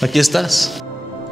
Aquí estás,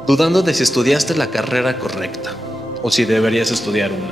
dudando de si estudiaste la carrera correcta o si deberías estudiar una.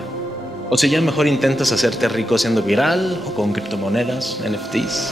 O si ya mejor intentas hacerte rico siendo viral o con criptomonedas, NFTs.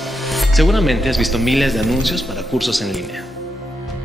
Seguramente has visto miles de anuncios para cursos en línea.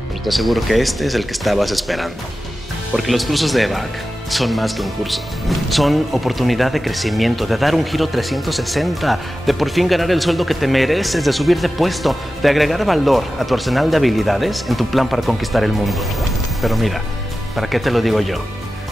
Pero te aseguro que este es el que estabas esperando. Porque los cursos de EVAC son más que un curso. Son oportunidad de crecimiento, de dar un giro 360, de por fin ganar el sueldo que te mereces, de subir de puesto, de agregar valor a tu arsenal de habilidades en tu plan para conquistar el mundo. Pero mira, ¿para qué te lo digo yo?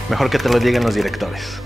Mejor que te lo digan los directores.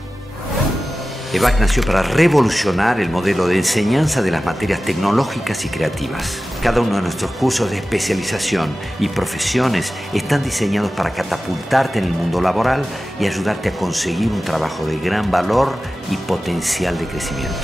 EVAC nació para revolucionar el modelo de enseñanza de las materias tecnológicas y creativas. Cada uno de nuestros cursos de especialización y profesiones están diseñados para catapultarte en el mundo laboral y ayudarte a conseguir un trabajo de gran valor y potencial de crecimiento.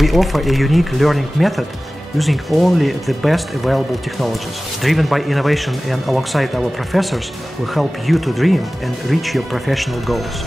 We offer a unique learning method using only the best available technologies. Driven by innovation and alongside our professors, we help you to dream and reach your professional goals.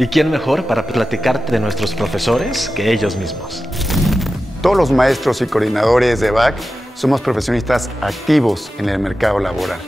¿Y quién mejor para platicarte de nuestros profesores que ellos mismos? Todos los maestros y coordinadores de BAC somos profesionistas activos en el mercado laboral.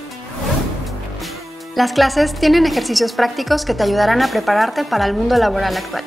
Las clases tienen ejercicios prácticos que te ayudarán a prepararte para el mundo laboral actual.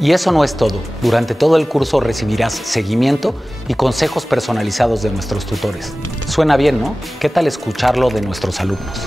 Y eso no es todo. Durante todo el curso recibirás seguimiento y consejos personalizados de nuestros tutores. Suena bien, ¿no? ¿Qué tal escucharlo de nuestros alumnos?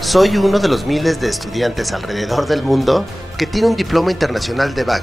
Soy uno de los miles de estudiantes alrededor del mundo que tiene un diploma internacional de BAC.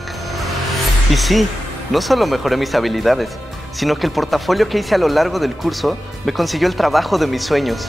Y sí, no solo mejoré mis habilidades, sino que el portafolio que hice a lo largo del curso me consiguió el trabajo de mis sueños.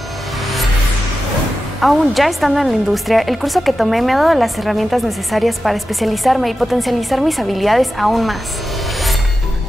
Aún ya estando en la industria, el curso que tomé me ha dado las herramientas necesarias para especializarme y potencializar mis habilidades aún más.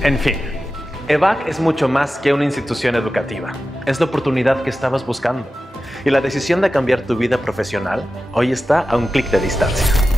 En fin, EVAC es mucho más que una institución educativa. Es la oportunidad que estabas buscando. Y la decisión de cambiar tu vida profesional hoy está a un clic de distancia.